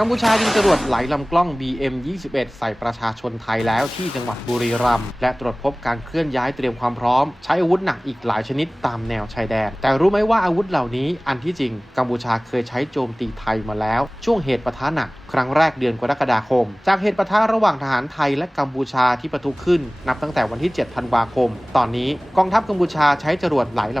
กัมพูชายิงจรวดไหลลำกล้อง BM-21 ใส่ประชาชนไทยแล้วที่จังหวัดบุรีรัมย์และตรวจพบการเคลื่อนย้ายเตรียมความพร้อม ใช้อาวุธหนักอีกหลายชนิดตามแนวชายแดน แต่รู้ไหมว่าอาวุธเหล่านี้อันที่จริง กัมพูชาเคยใช้โจมตีไทยมาแล้ว ช่วงเหตุปะทะหนัก ครั้งแรกเดือนกรกฎาคม จากเหตุปะทะระหว่างทหารไทยและกัมพูชาที่ปะทุขึ้น นับตั้งแต่วันที่ 7 ธันวาคม ตอนนี้กองทัพกัมพูชาใช้จรวดไหลล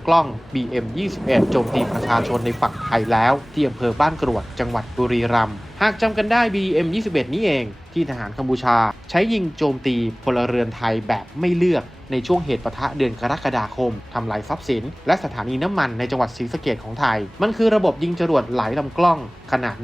ำกล้อง BM-21 โจมตีประชาชนในฝั่งไทยแล้วที่อำเภอบ้านกรวดจังหวัดบุรีรัมย์หากจำกันได้ BM-21 นี้เองที่ทหารกัมพูชา ใช้ยิงโจมตีพลเรือนไทยแบบไม่เลือกในช่วงเหตุปะทะเดือนกรกฎาคมทำลายทรัพย์สิน และสถานีน้ำมันในจังหวัดศรีสะเกดของไทย มันคือระบบยิงจรวดไหลลำกล้อง ขนาด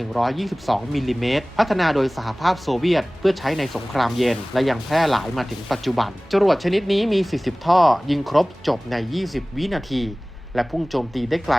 122 มิลลิเมตร พัฒนาโดยสหภาพโซเวียต เพื่อใช้ในสงครามเย็น และยังแพร่หลายมาถึงปัจจุบัน จรวดชนิดนี้มี 40 ท่อ ยิงครบจบใน 20 วินาที และพุ่งโจมตีได้ไกล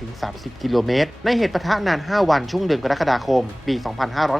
20-30 กิโลเมตร ในเหตุปะทะนาน 5 วันช่วงเดือนกรกฎาคม ปี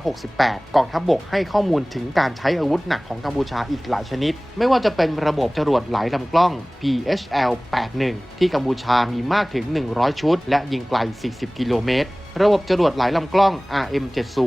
2568 กองทัพบบกให้ข้อมูลถึงการใช้อาวุธหนักของกัมพูชาอีกหลายชนิด ไม่ว่าจะเป็นระบบจรวดหลายลำกล้อง PHL 81 ที่กัมพูชามีมากถึง 100 ชุด และยิงไกล 40 กิโลเมตร ระบบจรวดหลายลำกล้อง RM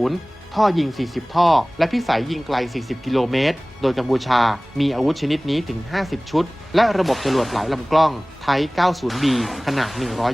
70ท่อยิง 40 ท่อ และพิสัยยิงไกล 40 กิโลเมตร โดยกัมพูชามีอาวุธชนิดนี้ถึง 50 ชุด และระบบจรวดหลายลำกล้องไทย 90B ขนาด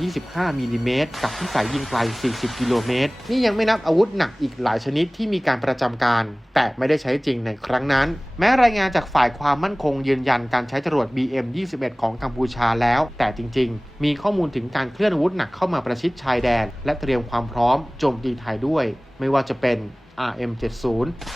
125มิลลิเมตรกับพิสัยยิงไกล 40 กิโลเมตร นี่ยังไม่นับอาวุธหนักอีกหลายชนิดที่มีการประจำการ แต่ไม่ได้ใช้จริงในครั้งนั้น แม้รายงานจากฝ่ายความมั่นคงยืนยันการใช้จรวด BM-21 ของกัมพูชาแล้ว แต่จริง ๆ มีข้อมูลถึงการเคลื่อนอาวุธหนักเข้ามาประชิดชายแดน และเตรียมความพร้อมโจมตีไทยด้วย ไม่ว่าจะเป็น RM70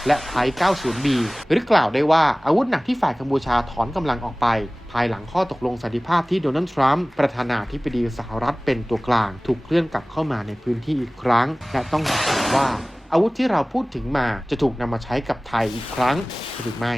และไทย 90B หรือกล่าวได้ว่าอาวุธหนักที่ฝ่ายกัมพูชาถอนกำลังออกไป ภายหลังข้อตกลงสันติภาพที่โดนัลด์ทรัมป์ประธานาธิบดีสหรัฐเป็นตัวกลาง ถูกเคลื่อนกลับเข้ามาในพื้นที่อีกครั้ง และต้องบอกว่าอาวุธที่เราพูดถึงมาจะถูกนำมาใช้กับไทยอีกครั้งหรือไม่